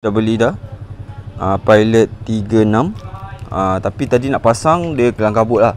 Dah beli dah. Uh, Pilot 36 uh, Tapi tadi nak pasang Dia kelang kabut lah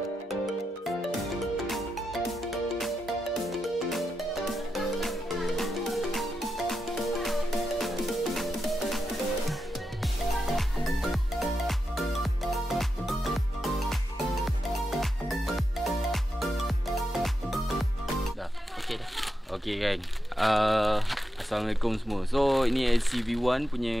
Okay gang uh, Assalamualaikum semua. So ini LCV1 punya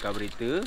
carburetor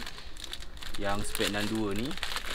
Yang spek 62 ni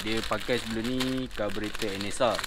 Dia pakai sebelum ni carburetor NSR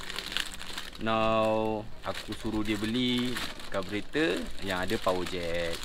Now Aku suruh dia beli carburetor Yang ada power jet.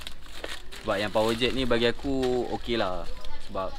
Sebab yang power jet ni bagi aku okey lah. Sebab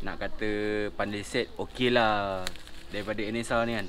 Nak kata pandai set okey lah Daripada NSR ni kan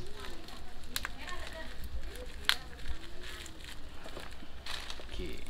Okay.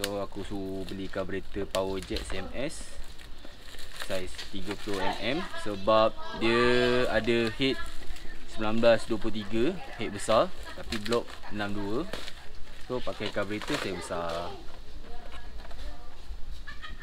So aku suruh beli carburetor power jet CMS Size 30mm Sebab dia ada head 1923 Head besar Tapi block 62 So pakai carburetor saya besar.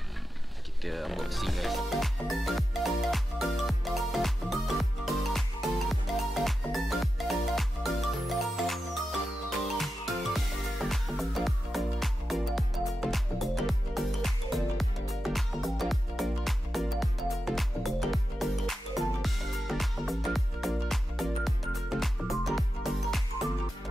Hmm, Kita unboxing guys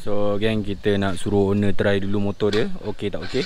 So gang kita nak suruh owner try dulu motor dia. Okey tak okey?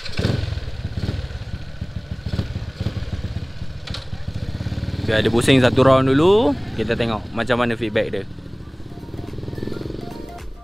Biar dia pusing satu round dulu. Kita tengok macam mana feedback dia.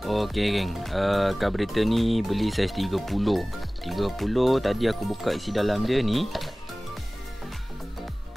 Okey geng. Uh, Carburetor ni beli saiz 30 30 tadi aku buka isi dalam dia ni.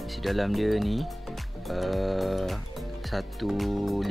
Isi dalam dia ni uh, 115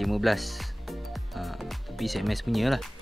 uh, Tapi SMS punya lah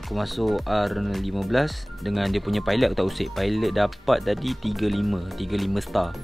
Aku masuk R15 Dengan dia punya pilot aku tak usik. Pilot dapat tadi 35 35 star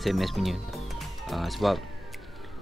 SMS punya. Uh, Sebab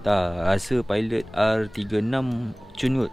Tak, rasa pilot R36 cun kot.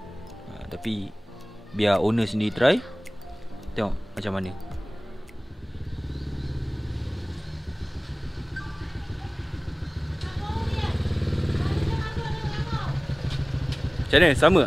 Ha, Tapi biar owner sendiri try Tengok macam mana. Macam mana? Sama?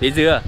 Beza lah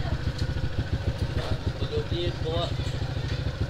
Kalau dia bawa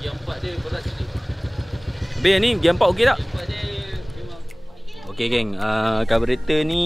Yang empat dia berat sikit Habis ni gear 4 okey tak? Dia memang Okey geng, uh, carburetor ni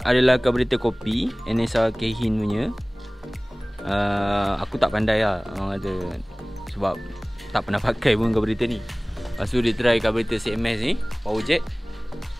adalah carburetor kopi NSR Kehin punya. Uh, Aku tak pandai lah orang kata. Sebab tak pernah pakai pun carburetor ni. Lepas tu dia try carburetor CMS ni Power jet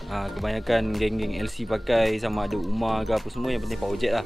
uh, Kebanyakan geng-geng LC pakai sama ada Umar ke apa semua Yang penting power jet lah.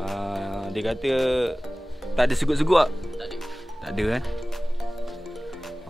Uh, Dia kata tak ada segut-segut tak? Tak ada Tak ada kan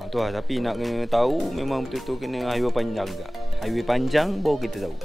ha, tu lah. Tapi nak kena tahu Memang betul-betul kena highway panjang juga. Highway panjang baru kita tahu.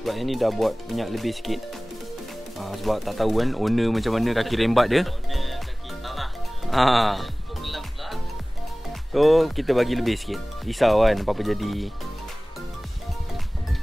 Sebab yang ni dah buat minyak lebih sikit. Ha, Sebab tak tahu kan Owner macam mana kaki rembat dia. Ha. So kita bagi lebih sikit. Risau kan apa-apa jadi.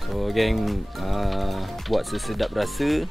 So geng uh, Buat sesedap rasa.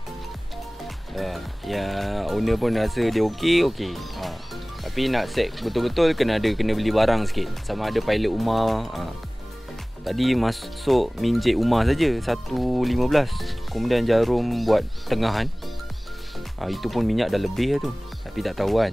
Uh, Ya owner pun rasa dia okey Okey. Uh, Tapi nak set betul-betul Kena ada Kena beli barang sikit. Sama ada pilot Umar uh. Tadi masuk minjek Umar saja 1.15 Kemudian jarum buat tengahan. Uh, Itu pun minyak dah lebih lah tu. Tapi tak tahu kan.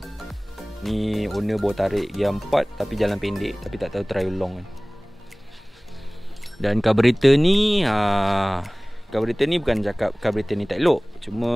Ni owner bawa tarik gear 4 Tapi jalan pendek. Tapi tak tahu try long kan. Dan carburetor ni ha, Carburetor ni bukan cakap Carburetor ni tak elok. Cuma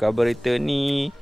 Carburetor ni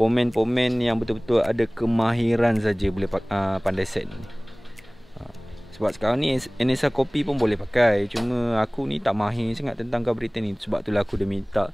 Pomen-pomen yang betul-betul ada kemahiran saja Boleh uh, pandai set ni ha, Sebab sekarang ni NSA kopi pun boleh pakai Cuma aku ni tak mahir sangat tentang carburetor ni Sebab tu lah aku dah minta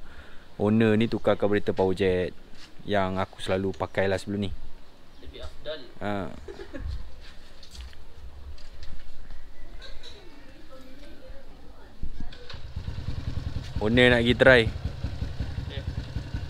Owner ni tukar carburetor power jet Yang aku selalu pakai lah sebelum ni Lebih afdal Ha. Owner nak pergi try.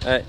Eh.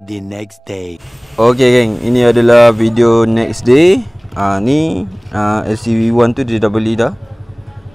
Tu the next day. Okay geng, ini adalah video next day. Ah uh, ni uh, LCV1 tu dia dah beli dah.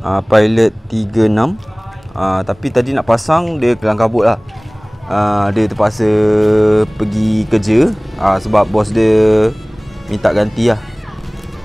Uh, pilot 36. Ah uh, tapi tadi nak pasang dia kelang kabut lah. Uh, dia terpaksa pergi kerja uh, sebab bos dia minta ganti lah.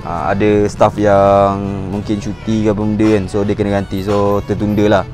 Uh, ada staff yang mungkin cuti ke apa benda kan So dia kena ganti So tertunda lah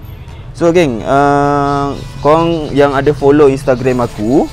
So geng uh, Korang yang ada follow Instagram aku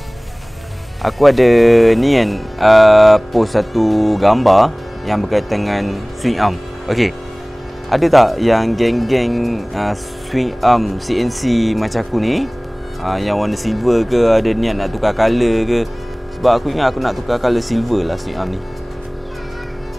Aku ada ni kan uh, Post satu gambar Yang berkaitan dengan swing arm. Okay Ada tak yang geng-geng uh, Swing arm CNC macam aku ni uh, Yang warna silver ke Ada niat nak tukar colour ke? Sebab aku ingat aku nak tukar colour silver lah swing arm ni.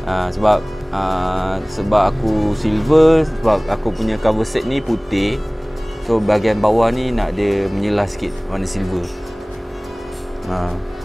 Uh, Sebab uh, Sebab aku silver Sebab aku punya cover set ni putih. So bahagian bawah ni nak dia menyelah sikit warna silver. Ha.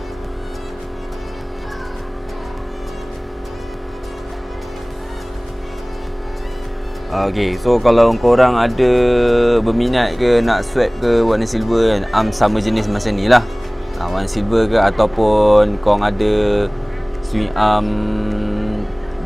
Okay, so kalau korang ada berminat ke nak swap ke warna silver kan Arm sama jenis macam ni lah. Ha, Warna silver ke ataupun korang ada swing arm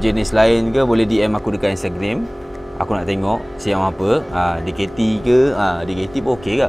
jenis lain ke Boleh DM aku dekat Instagram. Aku nak tengok siapa apa. Ha, DKT ke? Ha, DKT pun okey ke?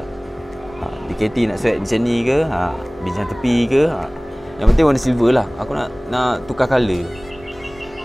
Ha, DKT nak swap macam ni ke? Ha, Bincang tepi ke? Ha. Yang penting warna silver lah. Aku nak nak tukar colour.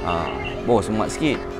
Ha, Boh semat sikit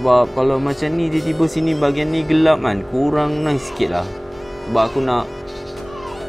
Sebab kalau macam ni Tiba-tiba sini bahagian ni gelap kan Kurang nice sikit lah. Sebab aku nak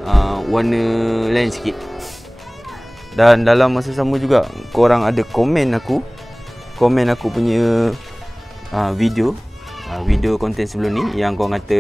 uh, Warna lain sikit. Dan dalam masa sama juga Korang ada komen aku. Komen aku punya uh, Video. Uh, Video konten sebelum ni Yang korang kata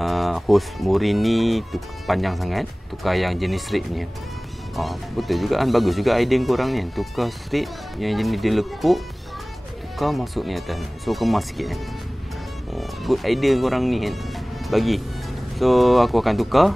uh, Host Murin ni Panjang sangat. Tukar yang jenis straight punya. Uh, Betul juga kan? Bagus juga idea korang ni. Tukar straight Yang jenis dia lekuk Tukar masuk ni atas So kemas sikit kan oh, Good idea korang ni kan Bagi. So aku akan tukar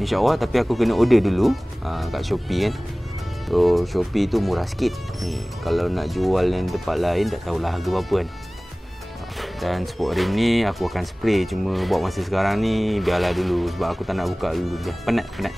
InsyaAllah. Tapi aku kena order dulu uh, Kat Shopee kan. So Shopee tu murah sikit. Ni, Kalau nak jual yang tempat lain Tak tahulah harga berapa kan. Dan sport rim ni aku akan spray. Cuma buat masa sekarang ni Biarlah dulu. Sebab aku tak nak buka dulu. Je Penat, penat.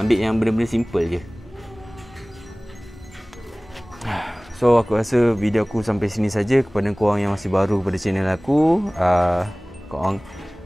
Ambil yang benda-benda simple je So aku rasa video aku sampai sini saja kepada korang yang masih baru pada channel aku. Uh, korang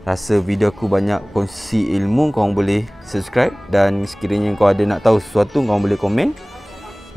rasa video aku banyak kongsi ilmu, korang boleh subscribe dan sekiranya kau ada nak tahu sesuatu, korang boleh komen.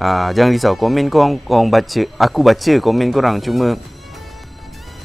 Uh, jangan risau, komen korang, korang baca. Aku baca komen korang cuma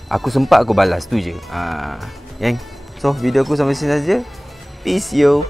aku sempat aku balas tu je. Uh, yang So video aku sampai sini saja. Peace yo.